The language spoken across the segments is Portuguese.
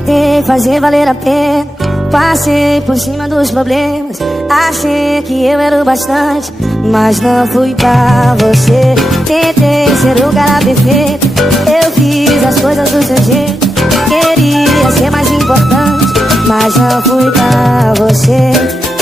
tentei fazer valer a pena. Passei por cima dos problemas Achei que eu era o bastante Mas não fui pra você. Tentei ser o cara perfeito Eu fiz as coisas do seu jeito. Queria ser mais importante Mas não fui pra você.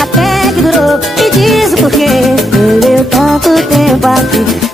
Até que durou Me diz o porquê. Perdeu tanto tempo aqui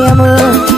amor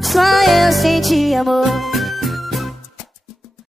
só eu senti amor.